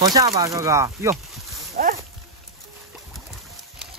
放下吧，哥哥。哟，哎，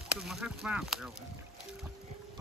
这怎么还翻了？这我，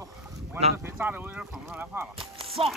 哦，我这腿炸的我有点放不上来话了。上。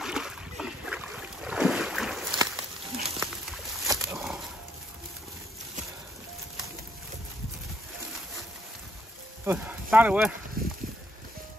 呃，扎的我，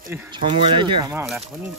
哎喘不过来气，喘不上来。我你。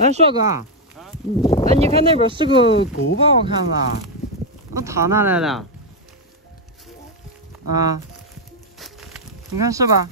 哎，帅哥，啊，哎，你看那边是个狗吧？我看是，那他哪来的？啊，你看是吧？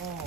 哦，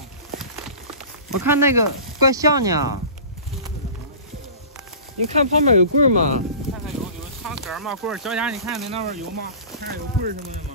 我看那个怪像呢。你看旁边有棍吗？看看有有长杆吗？棍脚丫，你看你那边有吗？看看有棍什么的吗？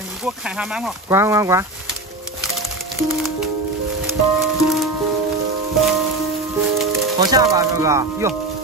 你给我看一下馒头。关关关。放下吧，哥哥。哟。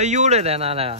还有嘞，在哪嘞？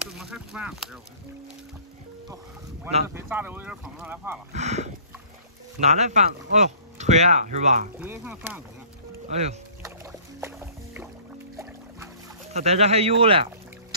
这怎么还翻了？这我，哦，我这腿扎的我有点放不上来话了。哪来翻？哦呦，腿啊，是吧？腿上翻了。哎呦，他在这还有嘞。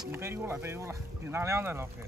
你别有了，别有了，你拿两个老飞。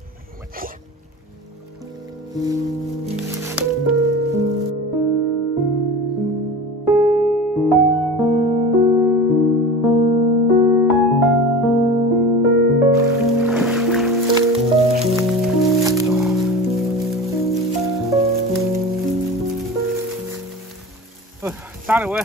我，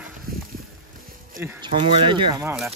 喘不过来气，喘不上来。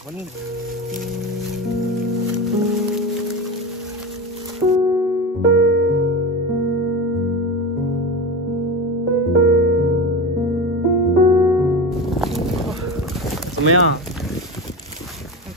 怎么样？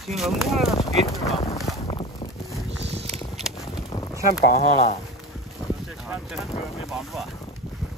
行了，我看这腿全绑上了。这全这全没绑住，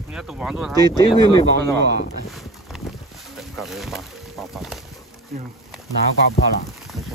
应该都绑住。对，这回没绑住。这给挂挂破了，嗯，哪个刮破了？没事。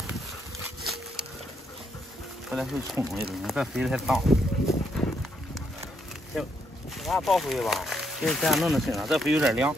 回来时候冲东西东西，这水太脏了。行，把它倒回去吧。这这样弄弄身上，这水有点凉。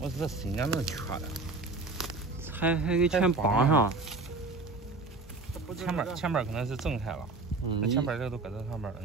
我这心眼能缺了。还还给全绑上。前面前面可能是挣开了。嗯。前面这都搁这上面了。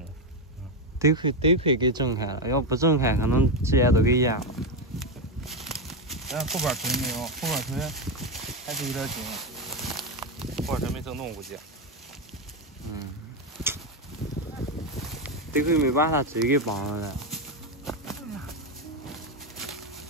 嗯。得亏得亏给挣开了，要不挣开，可能直接都给淹了。咱后边腿没有，后边腿还是有点紧，后边腿没整动估计。嗯，得亏没把他嘴给绑上了。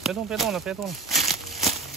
别动，别动了，别动了。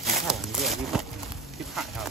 你看吧，你别，你你看一下子。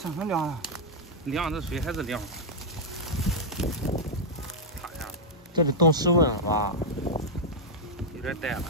身上凉呀？凉，这水还是凉。看一下。这里冻室温了吧？有点带了。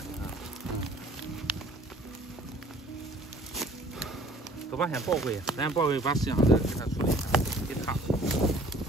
走吧，先抱回去，咱抱回去把饲养的给它处理一下，给它，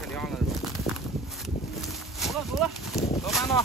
太凉了。走了走了，老板呢？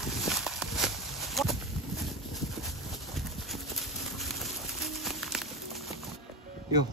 哟，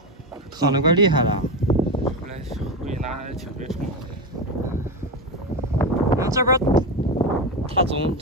烫的怪厉害的。回来回去拿清水冲。那这边他总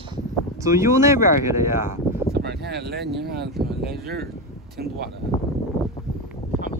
总游那边去了呀？这边天来，你看来人挺多的。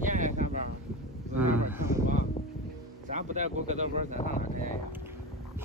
看不见呀下边。嗯。看不着。咱不带过个道坡，咱上哪去？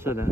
是的。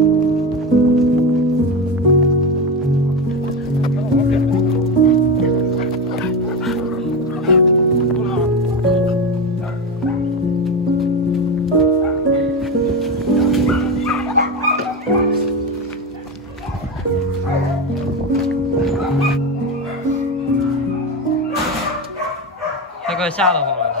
那可吓得慌了，他。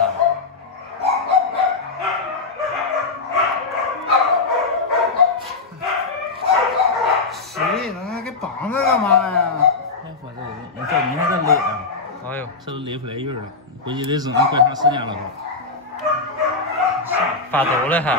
谁？那给绑着干嘛呀？哎，我这，你这你看这勒啊！哎呦，这都勒出来印了，估计得扔怪长时间了都。发抖了还？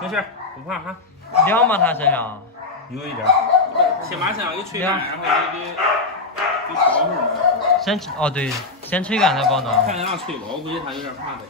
没事，不怕哈。凉吗？他身上？有一点。先把身上给吹干，然后给给给包会儿。先哦对，先吹干再保暖。看让吹吧，我估计他有点怕的。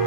不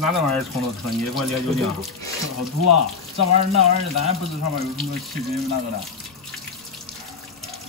拿那玩意儿冲都疼，你给我练酒精。好毒啊！这玩意儿那玩意儿，咱不知上面有什么细菌那个的。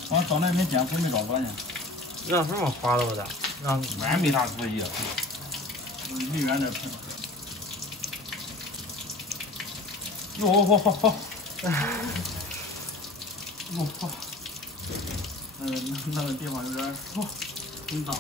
我找那边捡鬼没找着呢，让什么花了的？让俺没啥主意。离远点喷。哟嚯嚯嚯！我操！那个那个地方有点哇，真脏。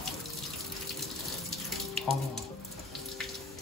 好好好。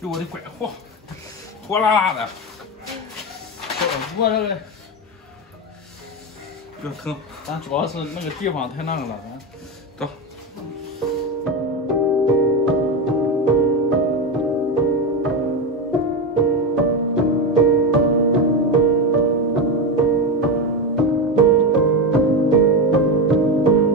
哟我的乖，嚯，火辣辣的。我这个，这疼。咱主要是那个地方太那个了，咱